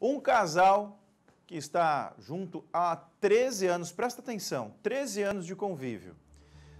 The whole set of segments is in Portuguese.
Um casal que está junto há 13 anos, presta atenção, 13 anos de convívio.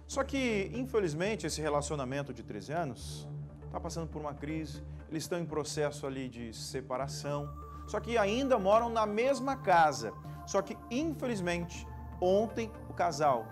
Só que, infelizmente, esse relacionamento de 13 anos está passando por uma crise, eles estão em processo ali de separação, só que ainda moram na mesma casa. Só que, infelizmente, ontem o casal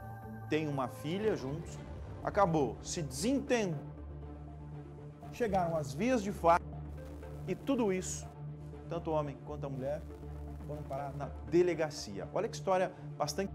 tem uma filha juntos, acabou se desentendendo, chegaram às vias de fato e tudo isso tanto o homem quanto a mulher, foram parar na delegacia. Olha que história bastante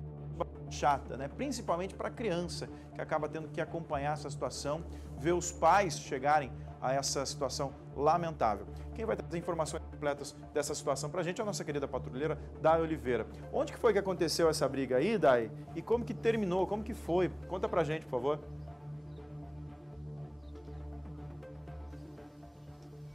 chata, né? Principalmente para a criança que acaba tendo que acompanhar essa situação, ver os pais chegarem a essa situação lamentável. Quem vai trazer informações completas dessa situação para a gente é a nossa querida patrulheira Dai Oliveira. Onde que foi que aconteceu essa briga aí, Dai? E como que terminou? Como que foi? Conta para a gente, por favor.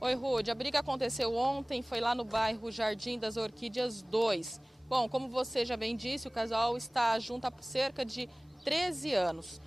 Oi, Rude. A briga aconteceu ontem, foi lá no bairro Jardim das Orquídeas 2. Bom, como você já bem disse, o casal está junto há cerca de 13 anos.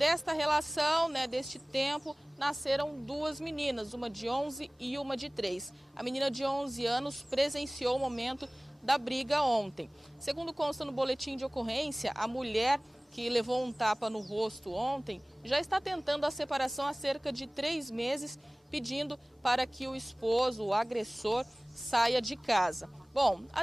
Desta relação, né, deste tempo, nasceram duas meninas, uma de 11 e uma de 3. A menina de 11 anos presenciou o momento da briga ontem. Segundo consta no boletim de ocorrência, a mulher que levou um tapa no rosto ontem, já está tentando a separação há cerca de três meses, pedindo para que o esposo, o agressor, saia de casa. Bom, a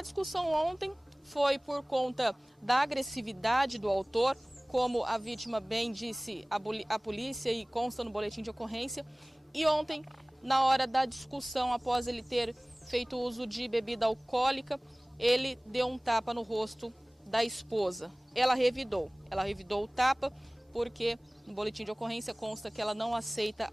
discussão ontem foi por conta da agressividade do autor, como a vítima bem disse a polícia e consta no boletim de ocorrência. E ontem, na hora da discussão, após ele ter feito uso de bebida alcoólica, ele deu um tapa no rosto da esposa. Ela revidou, ela revidou o tapa porque no boletim de ocorrência consta que ela não aceita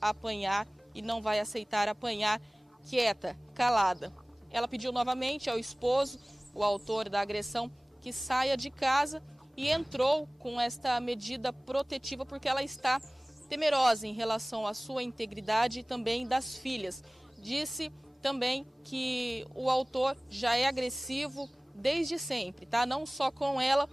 apanhar e não vai aceitar apanhar quieta, calada. Ela pediu novamente ao esposo, o autor da agressão, que saia de casa e entrou com esta medida protetiva porque ela está temerosa em relação à sua integridade e também das filhas. Disse também que o autor já é agressivo desde sempre, tá? Não só com ela,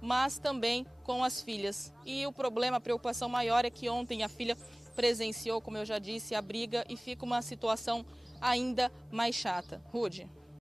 mas também com as filhas. E o problema, a preocupação maior é que ontem a filha presenciou, como eu já disse, a briga e fica uma situação ainda mais chata. Rude.